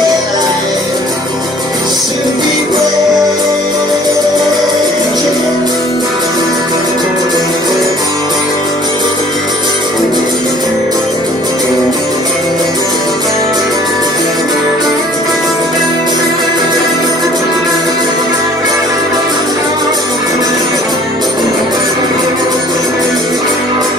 Yeah.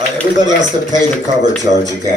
Uh, everybody has to pay the cover charge again.